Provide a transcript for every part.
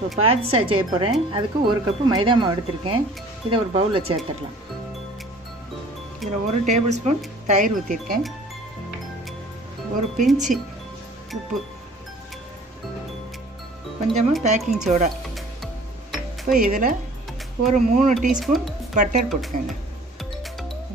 இப்போ பாதுசா செய்ய போகிறேன் அதுக்கு ஒரு கப்பு மைதா மாவு எடுத்திருக்கேன். இதை ஒரு பவுலில் சேர்த்துடலாம். இதில் ஒரு டேபிள் ஸ்பூன் தயிர் ஊற்றிருக்கேன் ஒரு பிஞ்சு உப்பு. கொஞ்சமாக பேக்கிங் சோடா இப்போ இதில் ஒரு மூணு டீஸ்பூன் பட்டர் போட்டுக்கோங்க.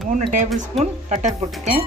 மூணு டேபிள் ஸ்பூன் பட்டர் போட்டிருக்கேன்.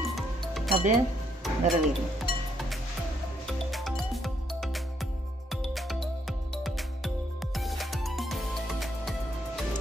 அப்படியே விரவிடலாம்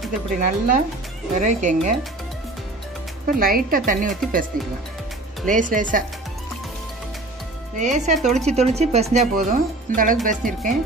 இது இப்படி நல்லா விரவிக்கங்க இப்போ லைட்டாக தண்ணி ஊற்றி பிசைக்கலாம் லேஸ் லேஸாக லேசாக தொளிச்சு தொளிச்சு பிசைஞ்சா போதும். இந்த அளவுக்கு பிசைஞ்சிருக்கேன்.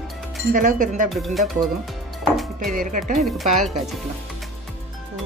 இந்த அளவுக்கு இருந்தால் அப்படி இருந்தால் போதும். இப்போ இது இருக்கட்டும். இதுக்கு பாகு காய்ச்சிக்கலாம்.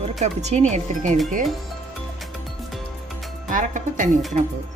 ஒரு கப்பு சீனி எடுத்திருக்கேன் இதுக்கு. அரை கப்பு தண்ணி ஊற்றினா போதும்.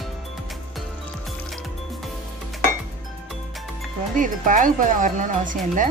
இப்போ வந்து இது பாகு பதம் வரணும்னு அவசியம் இல்லை.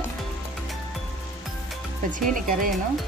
இப்போ சீனி கரையணும்.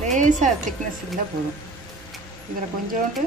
லேசாக திக்னஸ் இருந்தால் போதும். இதில் கொஞ்சோண்டு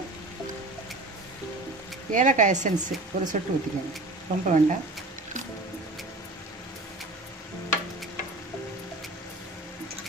ஏலக்காய் எசன்ஸு ஒரு சொட்டு ஊற்றிக்கோங்க ரொம்ப வேண்டாம்.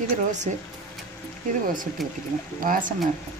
இது ரோஸு. இது ஒரு சொட்டு ஊற்றிக்கணும் வாசமாக இருக்கும்.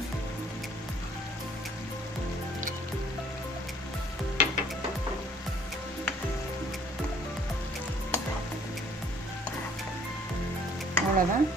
அவ்வளோதான்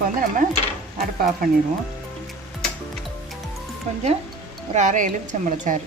இப்போ வந்து நம்ம அடுப்பு ஆஃப் பண்ணிடுவோம். கொஞ்சம் ஒரு அரை எலுமிச்சம்பழச்சாறு.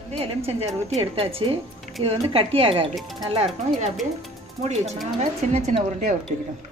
வந்து எலுமிச்சஞ்சாறு ஊற்றி எடுத்தாச்சு. இது வந்து கட்டி ஆகாது. நல்லாயிருக்கும் இதை அப்படியே மூடி வச்சுக்கோங்க சின்ன சின்ன உருண்டையாக உருட்டிக்கிறோம்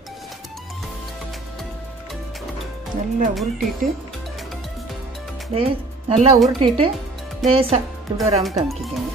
நல்லா உருட்டிட்டு லே நல்லா உருட்டிட்டு லேசாக இப்படி ஒரு அமுக்கு அமுக்கிக்கோங்க.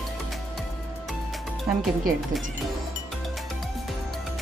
அமுக்கி அமுக்கி எடுத்து வச்சுக்கோங்க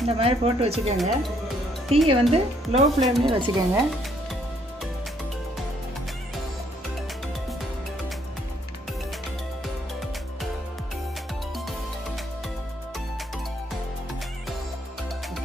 இந்த மாதிரி போட்டு வச்சுக்கோங்க. தீயை வந்து லோ ஃப்ளேம்லேயே வச்சுக்கோங்க.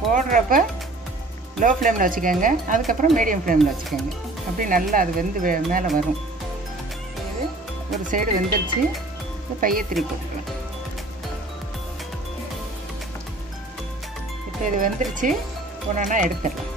போடுறப்ப லோ ஃப்ளேமில் வச்சுக்கோங்க. அதுக்கப்புறம் மீடியம் ஃப்ளேமில் வச்சுக்கோங்க. அப்படி நல்லா அது வெந்து மேலே வரும். இது ஒரு சைடு வெந்துருச்சு. பையை பைய திருப்பி போட்டுக்கலாம். இது வந்துருச்சு. ஒன்றா எடுத்துடலாம்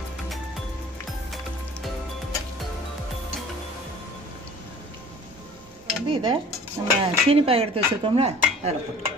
வந்து இதை நம்ம சீனிப்பாய் எடுத்து வச்சுருக்கோம்ல அதில் போட்டு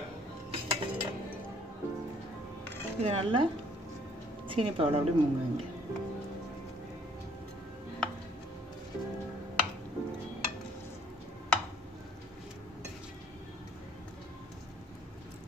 இது நல்லா சீனிப்பாவில் அப்படியே அப்படி முங்குங்க.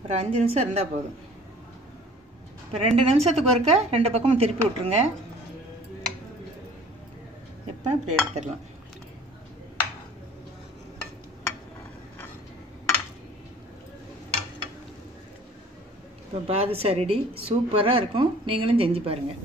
ஒரு அஞ்சு நிமிஷம் இருந்தால் போதும். இப்போ ரெண்டு நிமிஷத்துக்கு ஒருக்க ரெண்டு பக்கமும் திருப்பி விட்ருங்க இப்போ இப்படி எடுத்துடலாம்? இப்போ பாதுஷா ரெடி சூப்பராக இருக்கும். நீங்களும் செஞ்சு பாருங்கள்